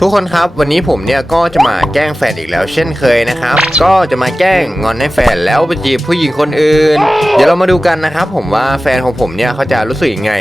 ทุกคนครับวันนี้ผมเนี่ยก็จะมาแกล้งแฟนอีกแล้ว เช่นเคยนะครับ ก็จะมาแกล้งงอนให้แฟนแล้วไปจีบผู้หญิงคนอื่น เดี๋ยวเรามาดูกันนะครับผมว่าแฟนของผมเนี่ยเขาจะรู้สึกยังไง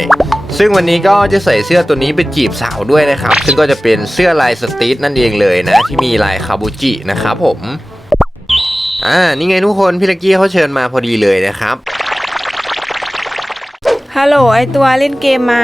ซึ่งวันนี้ก็จะใส่เสื้อตัวนี้ไปจีบสาวด้วยนะครับ ซึ่งก็จะเป็นเสื้อลายสตรีทนั่นเองเลยนะ ที่มีลายคาบูจินะครับผมอ่านี่ไงทุกคนพี่ลักกี้เขาเชิญมาพอดีเลยนะครับฮัลโหลไอตัวเล่นเกมไหม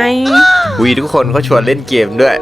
วีทุกคนเขาชวนเล่นเกมด้วย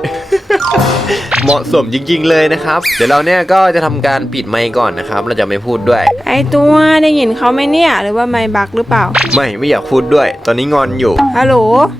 เหมาะสมจริงๆเลยนะครับ เดี๋ยวเราเนี่ยก็จะทำการปิดไมค์ก่อนนะครับ เราจะไม่พูดด้วย ไอตัวได้ยินเขาไหมเนี่ย หรือว่าไม่บักหรือเปล่า ไม่ไม่อยากพูดด้วย ตอนนี้งอนอยู่ ฮัลโหล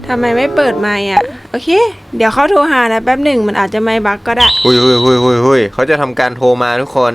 ทำไมไม่เปิดไมค์อะ โอเค เดี๋ยวเขาโทรหานะแป๊บหนึ่งมันอาจจะไม่บักก็ได้หุยหุยหุยหุยหุยเขาจะทำการโทรมาทุกคน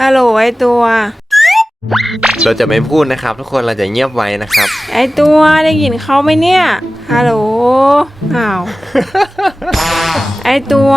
ฮัลโหลไอตัว เราจะไม่พูดนะครับ ทุกคนเราจะเงียบไว้นะครับ ไอตัวได้ยินเขาไหมเนี่ยฮัลโหลอ้าวไอตัว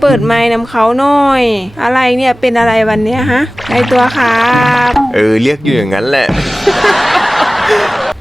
เปิดไมค์นำเขาหน่อย อะไรเนี่ยเป็นอะไรวันเนี้ยฮะ ไอตัวครับเออเรียกอยู่อย่างนั้นแหละ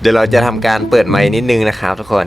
เดี๋ยวเราจะทำการเปิดไมค์นิดนึงนะครับ ทุกคน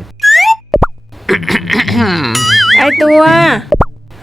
ไอตัว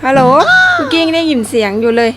ฮัลโหลเมื่อกี้ยังได้ยินเสียงอยู่เลย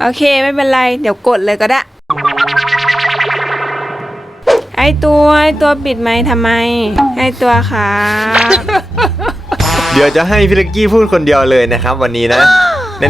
โอเคไม่เป็นไร เดี๋ยวกดเลยก็ได้ ไอตัวไอตัวปิดไมค์ทำไม ไอตัวครับ เดี๋ยวจะให้พี่ลักกี้พูดคนเดียวเลยนะครับ วันนี้นะ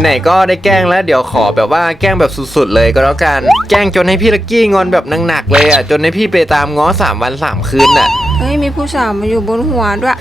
ไหนๆก็ได้แกล้งแล้วเดี๋ยวขอแบบว่าแกล้งแบบสุดๆเลยก็แล้วกัน แกล้งจนให้พี่ลักกี้งอนแบบหนักๆเลยอะจนให้พี่ไปตามง้อสามวันสามคืนน่ะ เฮ้ยมีผู้สาวมาอยู่บนหัวด้วย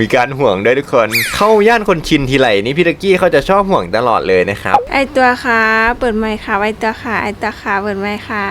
มีการห่วงด้วยทุกคน เข้าย่านคนชินทีไรนี่พี่ลักกี้เขาจะชอบห่วงตลอดเลยนะครับ ไอตัวขาเปิดไมค์ค่ะไอตัวขาไอตัวขาเปิดไมค์ค่ะ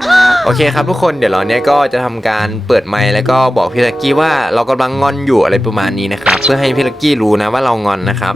โอเคครับทุกคนเดี๋ยวเราเนี่ยก็จะทำการเปิดไมค์แล้วก็บอกพี่ลักกี้ว่าเรากำลังงอนอยู่อะไรประมาณนี้นะครับ เพื่อให้พี่ลักกี้รู้นะว่าเรางอนนะครับ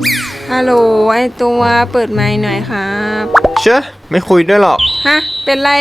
ฮัลโหลไอตัวเปิดไมค์หน่อยครับเชื่อไม่คุยด้วยหรอกฮะเป็นไร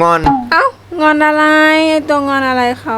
งอนเอ้างอนอะไรไอตัวงอนอะไรเขา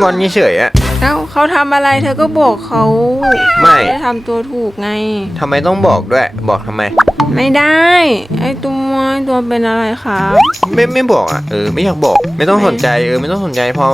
งอนเฉยๆอะ เอ้าเขาทำอะไรเธอก็บอกเขาไม่ได้ทำตัวถูกไง ทำไมต้องบอกด้วย บอกทำไม ไม่ได้ ไอตัวไอตัวเป็นอะไรครับ ไม่ไม่บอกอะ เออไม่อยากบอก ไม่ต้องสนใจเออไม่ต้องสนใจพอ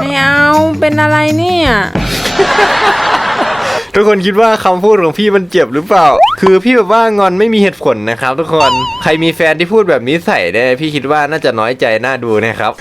ไม่เอาเป็นอะไรเนี่ย ทุกคนคิดว่าคำพูดของพี่มันเจ็บหรือเปล่า คือพี่แบบว่างอนไม่มีเหตุผลนะครับ ทุกคน ใครมีแฟนที่พูดแบบนี้ใส่ได้พี่คิดว่าน่าจะน้อยใจน่าดูนะครับ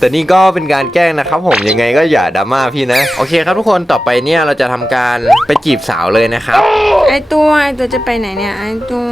แต่นี่ก็เป็นการแกล้งนะครับผมยังไงก็อย่าดราม่าพี่นะ โอเคครับทุกคนต่อไปเนี่ยเราจะทำการไปจีบสาวเลยนะครับ ไอตัวไอตัวจะไปไหนเนี่ยไอตัว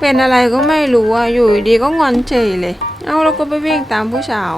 เป็นอะไรก็ไม่รู้อะอยู่ดีๆก็งอนเฉยเลย เอาเราก็ไปวิ่งตามผู้สาว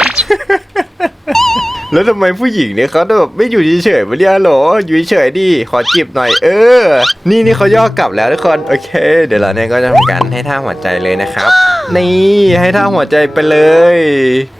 แล้วทำไมผู้หญิงเนี่ยเขาแบบไม่อยู่เฉยๆมาเรียกโหลอยู่เฉยๆดิขอจีบหน่อยเออ นี่นี่เขาย่อกลับแล้วทุกคนโอเค เดี๋ยวเราเนี่ยก็จะทำการให้ท่าหัวใจเลยนะครับ นี่ให้ท่าหัวใจไปเลย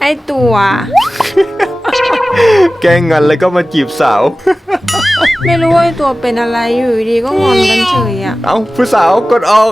ไอตัว แกล้งงอนแล้วก็มาจีบสาว ไม่รู้ว่าไอตัวเป็นอะไรอยู่ดีๆก็งอนกันเฉยอะ เอ้าผู้สาวกดออก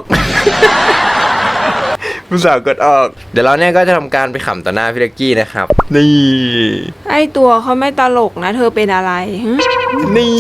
ผู้สาวกดออก เดี๋ยวเราเนี่ยก็จะทำการไปขำต่อหน้าพี่เล็กกี้นะครับ นี่ ไอตัวเขาไม่ตลกนะ เธอเป็นอะไรหึนี่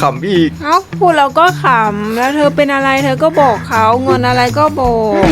ขำอีก เอ้าพูดเราก็ขำแล้วเธอเป็นอะไร เธอก็บอกเขางอนอะไรก็บอก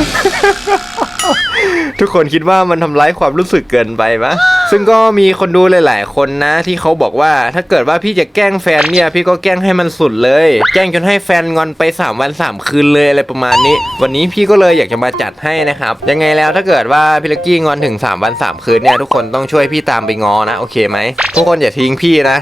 ทุกคนคิดว่ามันทำร้ายความรู้สึกเกินไปปะซึ่งก็มีคนดูหลาย ๆ คนนะ ที่เขาบอกว่าถ้าเกิดว่าพี่จะแกล้งแฟนเนี่ยพี่ก็แกล้งให้มันสุดเลย แกล้งจนให้แฟนงอนไป 3 วัน 3 คืนเลยอะไรประมาณนี้ วันนี้พี่ก็เลยอยากจะมาจัดให้นะครับ ยังไงแล้วถ้าเกิดว่าพี่ลักกี้งอนถึง 3 วัน 3 คืนเนี่ยทุกคนต้องช่วยพี่ตามไปงอนะ โอเคไหมทุกคนอย่าทิ้งพี่นะ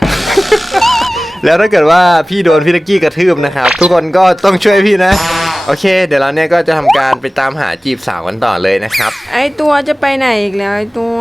แล้วถ้าเกิดว่าพี่โดนพี่ลักกี้กระทืบนะครับ ทุกคนก็ต้องช่วยพี่นะ โอเค เดี๋ยวเราเนี่ยก็จะทำการไปตามหาจีบสาวกันต่อเลยนะครับ ไอตัวจะไปไหนอีกแล้วไอตัว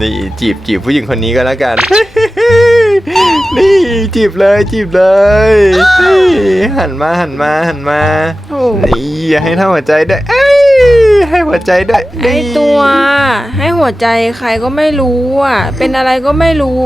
นี่จีบจีบผู้หญิงคนนี้ก็แล้วกัน นี่จีบเลยจีบเลยนี่หันมาหันมาหันมาโอ้ นี่อย่าให้ท่าหัวใจด้วยเอ้ยให้หัวใจด้วยไอนี่ตัว ให้หัวใจใครก็ไม่รู้อะ เป็นอะไรก็ไม่รู้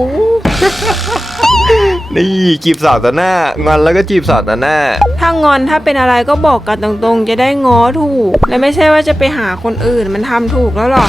นี่จีบสาวต่อหน้างอนแล้วก็จีบสาวต่อหน้า ถ้างอนถ้าเป็นอะไรก็บอกกันตรงๆ จะได้ง้อถูก และไม่ใช่ว่าจะไปหาคนอื่นมันทำถูกแล้วหรอ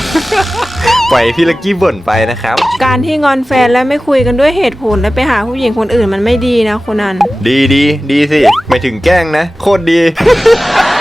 ปล่อยพี่ลักกี้บ่นไปนะครับ การที่งอนแฟนแล้วไม่คุยกันด้วยเหตุผลและไปหาผู้หญิงคนอื่นมันไม่ดีนะคนนั้น ดีดีดีสิ ไม่ถึงแกล้งนะ โคตรดีเอ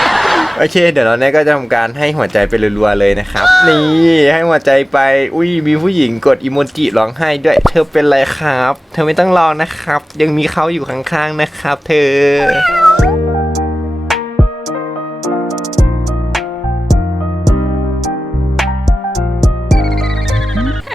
โอเค เดี๋ยวเราเนี่ยก็จะทำการให้หัวใจไปรัวๆเลยนะครับ นี่ให้หัวใจไป อุ้ยมีผู้หญิงกดอีโมจิร้องไห้ด้วย เธอเป็นไรครับ เธอไม่ต้องร้องนะครับ ยังมีเขาอยู่ข้างๆนะครับ เธอ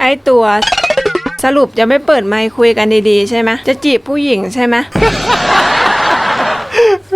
ไอตัวสรุปจะไม่เปิดไมค์คุยกันดีๆ ใช่ไหมจะจีบผู้หญิงใช่ไหม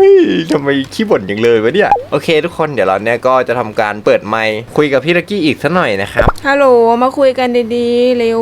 ฮ้ยทำไมขี้บ่นอย่างเลยวะเนี่ย โอเค ทุกคนเดี๋ยวเราเนี่ยก็จะทำการเปิดไมค์คุยกับพี่ลักกี้อีกสักหน่อยนะครับ ฮัลโหลมาคุยกันดีๆเร็ว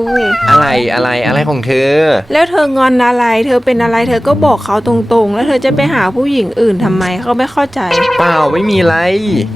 อะไรอะไรอะไรของเธอ แล้วเธองอนอะไร เธอเป็นอะไรเธอก็บอกเขาตรงๆ แล้วเธอจะไปหาผู้หญิงอื่นทำไมเขาไม่เข้าใจ เปล่าไม่มีอะไร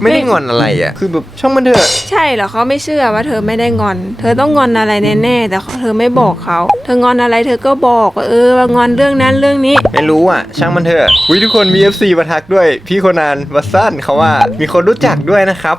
ไม่ได้งอนอะไรอะ คือแบบช่างมันเถอะ ใช่เหรอเขาไม่เชื่อว่าเธอไม่ได้งอน เธอต้องงอนอะไรแน่ๆแต่เธอไม่บอกเขา เธองอนอะไรเธอก็บอกว่าเออว่างอนเรื่องนั้นเรื่องนี้ ไม่รู้อะ ช่างมันเถอะวิทุกคนมี FC มาทักด้วย พี่คนนานวัสซันเขาว่า มีคนรู้จักด้วยนะครับ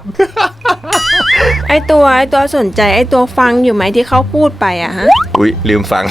ไอตัวไอตัวสนใจไอตัวฟังอยู่ไหมที่เขาพูดไปอะฮะ อุ้ยลืมฟัง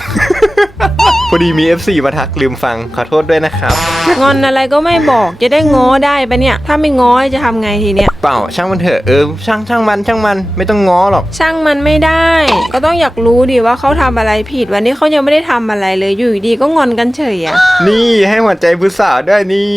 พ อดีมี FC มาทักลืมฟังขอโทษด้วยนะครับงอนอะไรก็ไม่บอกจะได้ง้อได้ปะเนี่ย ถ้าไม่ง้อจะทำไงทีเนี้ย เปล่าช่างมันเถอะเออช่างช่างมันช่างมันไม่ต้องง้อหรอก ช่างมันไม่ได้ ก็ต้องอยากรู้ดิว่าเขาทำอะไรผิดวันนี้เขายังไม่ได้ทำอะไรเลยอยู่ดีๆก็งอนกันเฉยอะนี่ให้หัวใจผู้สาวด้วยนี่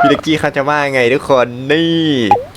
พี่ตะกี้เขาจะว่าไงทุกคนนี่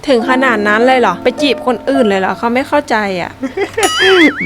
ถึงขนาดนั้นเลยเหรอ ไปจีบคนอื่นเลยเหรอเขาไม่เข้าใจอะ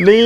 นี่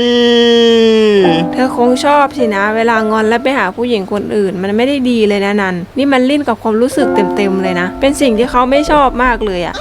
เธอคงชอบสินะ เวลางอนแล้วไปหาผู้หญิงคนอื่น มันไม่ได้ดีเลยนะนันนี่มันลิ้นกับความรู้สึกเต็มๆเลยนะ เป็นสิ่งที่เขาไม่ชอบมากเลยอะ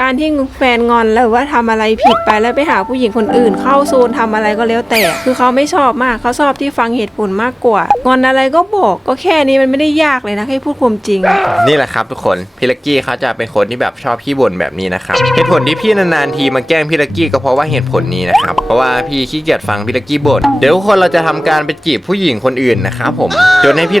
การที่แฟนงอนแล้วว่าทำอะไรผิดไปแล้วไปหาผู้หญิงคนอื่น เข้าโซนทำอะไรก็แล้วแต่ คือเขาไม่ชอบมากเขาชอบที่ฟังเหตุผลมากกว่างอนอะไรก็บอกก็แค่นี้มันไม่ได้ยากเลยนะให้พูดความจริง นี่แหละครับทุกคนพี่ลักกี้เขาจะเป็นคนที่แบบชอบขี้บ่นแบบนี้นะครับเหตุผลที่พี่นานๆทีมาแกล้งพี่ลักกี้ก็เพราะว่าเหตุผลนี้นะครับเพราะว่าพี่ขี้เกียจฟังพี่ลักกี้บ่นเดี๋ยวคนเราจะทำการไปจีบผู้หญิงคนอื่นนะครับผมจนให้พี่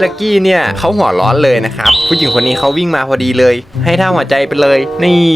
ลักกี้เนี่ยเขาหัวร้อนเลยนะครับผู้หญิงคนนี้เขาวิ่งมาพอดีเลย ให้ท่าหัวใจไปเลย นี่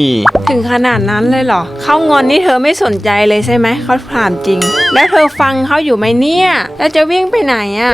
ถึงขนาดนั้นเลยเหรอเขางอนนี่เธอไม่สนใจเลยใช่ไหมเขาถามจริง แล้วเธอฟังเขาอยู่ไหมเนี่ย แล้วจะวิ่งไปไหนอะ่ะ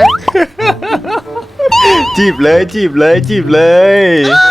จีบเลยจีบเลยจีบเลย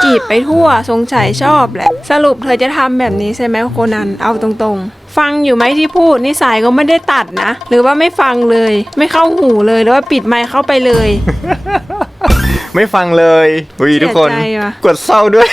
จีบไปทั่วสงสัยชอบแหละ สรุปเธอจะทำแบบนี้ใช่ไหมโคนันเอาตรงๆ ฟังอยู่ไหมที่พูดนิสัยก็ไม่ได้ตัดนะ หรือว่าไม่ฟังเลย ไม่เข้าหูเลยหรือว่าปิดไมค์เข้าไปเลย ไม่ฟังเลยอุ้ยทุกคน เสียใจว่ะ กดเศร้าด้วย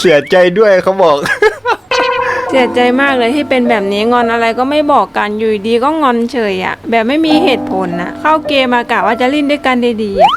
เสียใจด้วยเขาบอก เสียใจมากเลยที่เป็นแบบนี้งอนอะไรก็ไม่บอกกันอยู่ดีก็งอนเฉยอะแบบไม่มีเหตุผลนะเข้าเกมมากะว่าจะเล่นด้วยกันดีๆอะ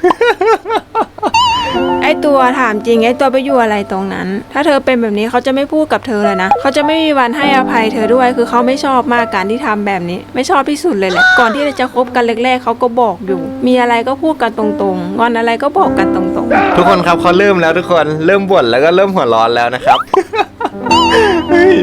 ไอตัวถามจริงไอตัวไปอยู่อะไรตรงนั้น ถ้าเธอเป็นแบบนี้เขาจะไม่พูดกับเธอเลยนะเขาจะไม่มีวันให้อภัยเธอด้วยคือเขาไม่ชอบมากการที่ทำแบบนี้ ไม่ชอบที่สุดเลยแหละก่อนที่จะคบกันแรกๆเขาก็บอกอยู่ มีอะไรก็พูดกันตรงๆงอนอะไรก็บอกกันตรงๆ ทุกคนครับเขาเริ่มแล้วทุกคนเริ่มบ่นแล้วก็เริ่มหัวร้อนแล้วนะครับ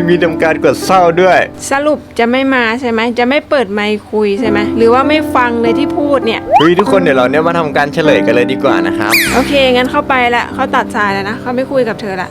มีทำการกดเศร้าด้วย สรุปจะไม่มาใช่ไหม จะไม่เปิดไมค์คุยใช่ไหม หรือว่าไม่ฟังเลยที่พูดเนี่ย เฮ้ยทุกคนเดี๋ยวเราเนี่ยมาทำการเฉลยกันเลยดีกว่านะครับ โอเค งั้นเข้าไปละเขาตัดสายแล้วนะ เขาไม่คุยกับเธอละ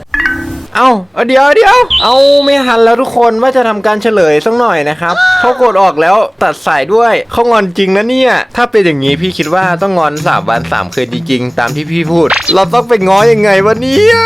เอาเอาเดี๋ยวเดี๋ยวเอาไม่ทันแล้วทุกคนว่าจะทำการเฉลยสักหน่อยนะครับเขากดออกแล้วตัดสายด้วยเขางอนจริงนะเนี่ยถ้าเป็นอย่างนี้พี่คิดว่าต้องงอนสามวันสามคืนจริงๆตามที่พี่พูด เราต้องไปง้อยังไงวะเนี่ย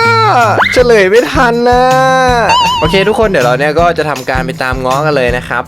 เฉลยไม่ทันนะโอเค ทุกคนเดี๋ยวเราเนี่ยก็จะทำการไปตามง้อกันเลยนะครับ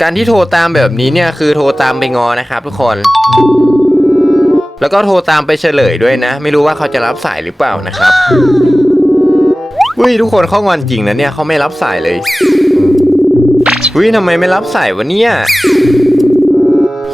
การที่โทรตามแบบนี้เนี่ยคือโทรตามไปงอนะครับทุกคน แล้วก็โทรตามไปเฉลยด้วยนะ ไม่รู้ว่าเขาจะรับสายหรือเปล่านะครับอุ้ยทุกคนเขางอนจริงนะเนี่ยเขาไม่รับสายเลยอุ้ยทำไมไม่รับสายวะเนี่ย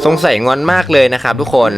สงสัยงอนมากเลยนะครับ ทุกคน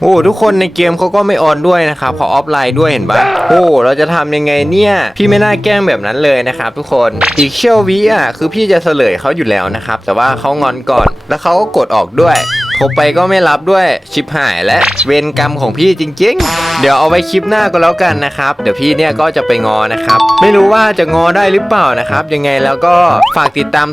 โอ้ทุกคนในเกมเขาก็ไม่ออนด้วยนะครับเขาออฟไลน์ด้วยเห็นปะโอ้เราจะทำยังไงเนี่ย พี่ไม่น่าแกล้งแบบนั้นเลยนะครับทุกคนอีกเชี่ยววิอะคือพี่จะเฉลยเขาอยู่แล้วนะครับ แต่ว่าเขางอนก่อน แล้วเขาก็กดออกด้วย โทรไปก็ไม่รับด้วยชิปหายและเวรกรรมของพี่จริง ๆ เดี๋ยวเอาไว้คลิปหน้าก็แล้วกันนะครับ เดี๋ยวพี่เนี่ยก็จะไปงอนะครับ ไม่รู้ว่าจะงอได้หรือเปล่านะครับ ยังไงแล้วก็ฝากติดตาม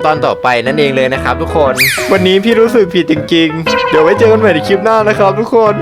ตอนต่อไปนั่นเองเลยนะครับ ทุกคน วันนี้พี่รู้สึกผิดจริง ๆ เดี๋ยวไว้เจอกันใหม่ในคลิปหน้านะครับ ทุกคน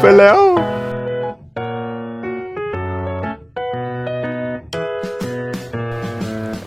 ไปแล้ว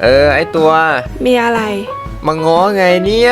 เออไอตัว มีอะไร มาง้อไงเนี่ย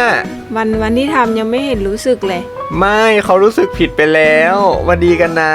วันวันที่ทำยังไม่เห็นรู้สึกเลย ไม่เขารู้สึกผิดไปแล้วมาดีกันนะ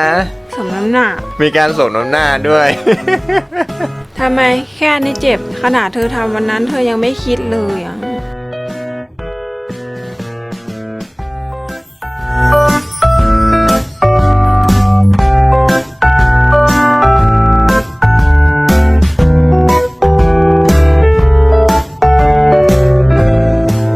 สมน้ำหน้ามีการส่งน้ำหน้าด้วย ทำไมแค่นี้เจ็บ ขนาดเธอทำวันนั้นเธอยังไม่คิดเลยอะ